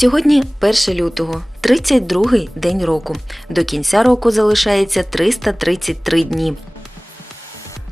Сьогодні 1 лютого, 32-й день року. До кінця року залишається 333 дні.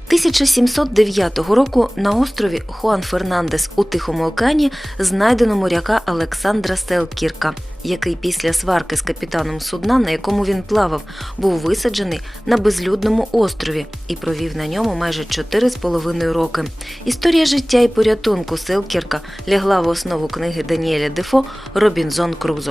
1709 року на острові Хуан Фернандес у Тихому океані знайдено моряка Олександра Селкірка, який після сварки з капітаном судна, на якому він плавав, був висаджений на безлюдному острові і провів на ньому майже 4,5 роки. Історія життя і порятунку Селкірка лягла в основу книги Даніеля Дефо Робінзон Крузо.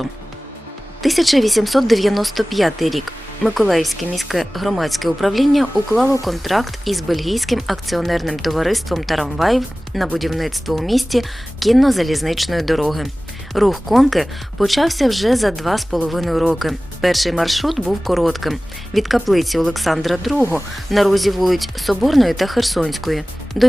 1895 рік Миколаївське міське громадське управління уклало контракт із бельгійським акціонерним товариством трамваїв на будівництво у місті кінно-залізничної дороги. Рух конки почався вже за два з половиною роки. Перший маршрут був коротким від каплиці Олександра II на розі вулиць Соборної та Херсонської до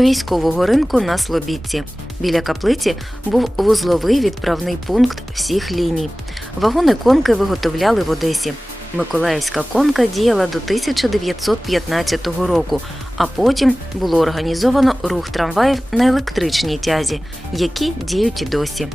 військового ринку на Слобідці. Біля каплиці був вузловий відправний пункт всіх ліній. Вагони конки виготовляли в Одесі. Миколаївська конка діяла до 1915 року, а потім було організовано рух трамваїв на електричній тязі, які діють і досі.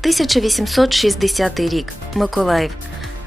1860 рік. Миколаїв.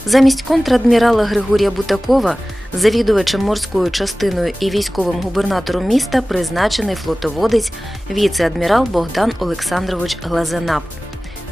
Замість контрадмірала Григорія Бутакова, завідувачем морською частиною і військовим губернатором міста призначений флотоводець віце-адмірал Богдан Олександрович Глазенап.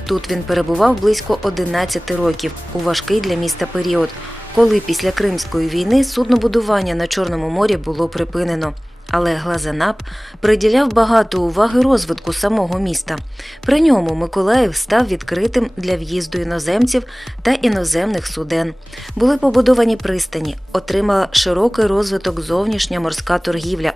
Тут він перебував близько 11 років у важкий для міста період, коли після Кримської війни суднобудування на Чорному морі було припинено. Але Глазенап приділяв багато уваги розвитку самого міста. При ньому Миколаїв став відкритим для в'їзду іноземців та іноземних суден. Були побудовані пристані, отримала широкий розвиток зовнішня морська торгівля,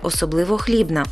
особливо хлібна.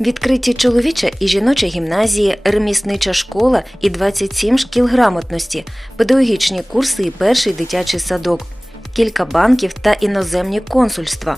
Відкриті чоловіча і жіноча гімназії, реміснича школа і 27 шкіл грамотності, педагогічні курси і перший дитячий садок, кілька банків та іноземні консульства.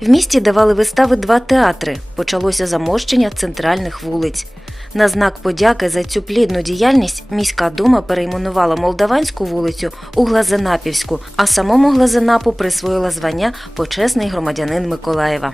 В місті давали вистави два театри. Почалося замощення центральних вулиць. На знак подяки за цю плідну діяльність міська дума перейменувала Молдаванську вулицю у Глазенапівську, а самому Глазенапу присвоїла звання почесний громадянин Миколаєва.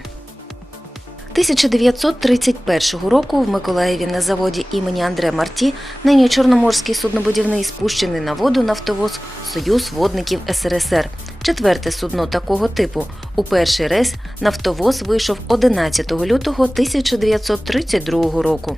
1931 року в Миколаєві на заводі імені Андре Марті, нині Чорноморський суднобудівний, спущений на воду нафтовоз Союз водників СРСР. Четверте судно такого типу. У перший рейс нафтовоз вийшов 11 лютого 1932 року.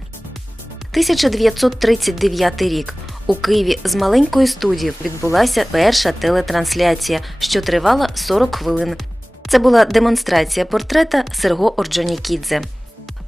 1939 рік. У Києві з маленької студії відбулася перша телетрансляція, що тривала 40 хвилин. Це була демонстрація портрета Серго Орджонікідзе.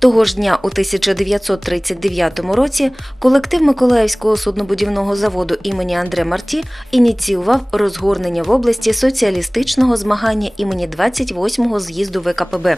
Того ж дня у 1939 році колектив Миколаївського суднобудівного заводу імені Андре Марті ініціював розгорнення в області соціалістичного змагання імені 28-го з'їзду ВКПБ.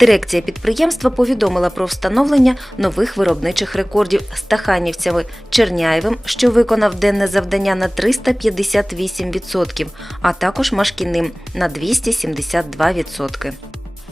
Дирекція підприємства повідомила про встановлення нових виробничих рекордів стаханівцями Черняєвим, що виконав денне завдання на 358%, а також Машкіним на 272%.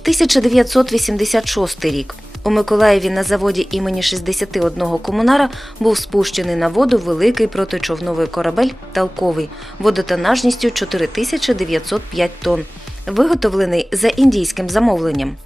1986 рік. У Миколаєві на заводі імені 61 комунара був спущений на воду великий протичовновий корабель «Талковий» водотонажністю 4905 тонн, виготовлений за індійським замовленням.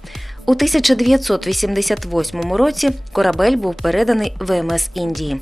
У 1988 році корабель був переданий ВМС Індії.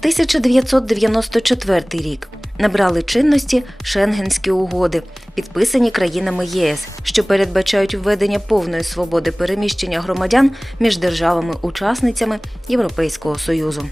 1994 рік. Набрали чинності Шенгенські угоди, підписані країнами ЄС, що передбачають введення повної свободи переміщення громадян між державами-учасницями Європейського Союзу.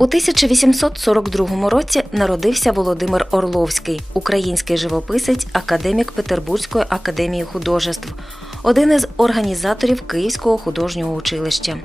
У 1842 році народився Володимир Орловський, український живописець, академік Петербурзької академії художеств, один із організаторів Київського художнього училища.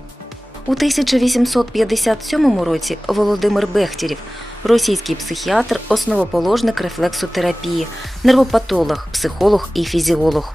У 1857 році Володимир Бехтєрів, російський психіатр, основоположник рефлексотерапії, нервопатолог, психолог і фізіолог.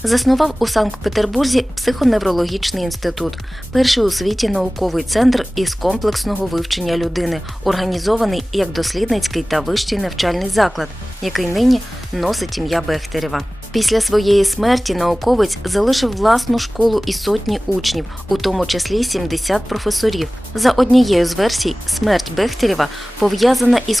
Заснував у Санкт-Петербурзі психоневрологічний інститут, перший у світі науковий центр із комплексного вивчення людини, організований як дослідницький та вищий навчальний заклад, який нині носить ім'я Бехтерєва. Після своєї смерті науковець залишив власну школу і сотні учнів, у тому числі 70 професорів. За однією з версій, смерть Бехтерєва пов'язана із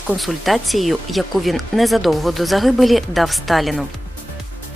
консультацією, яку він незадовго до загибелі дав Сталіну.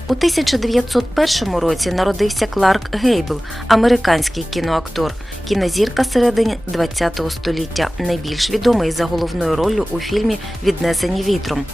У 1901 році народився Кларк Гейбл, американський кіноактор, кінозірка середини ХХ століття, найбільш відомий за головною роллю у фільмі Віднесені вітром.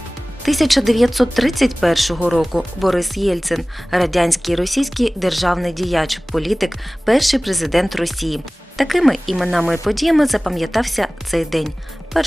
1931 року Борис Єльцин, радянський російський державний діяч, політик, перший президент Росії. Такими іменами і подіями запам'ятався цей день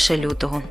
1 лютого.